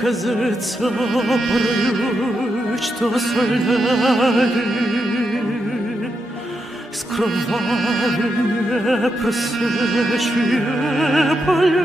Kızı çaparıyor, что söylerim Скровали не просвечує поле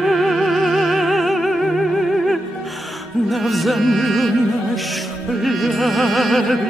На в землю наш пляві,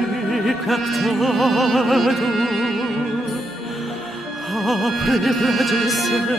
как таду А пригляди себе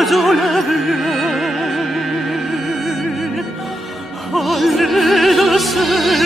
одолевле Алледа се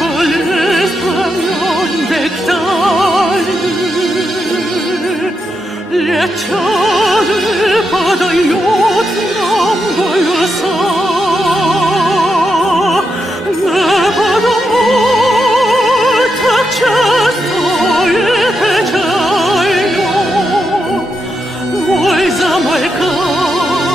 болезнь пламен дектали 내 차를 바다 요트랑 걸렸어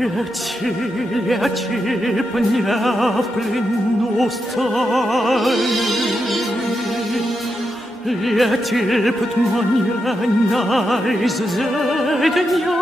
Лети, лети, пня в плену стали. Лети под меня дня.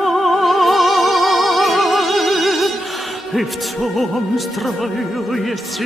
И в том строю есть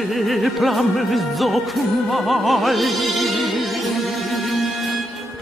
промездок май.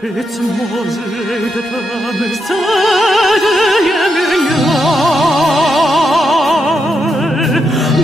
Ведь может там стадия меня.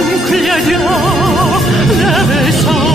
웅클려져 내 손.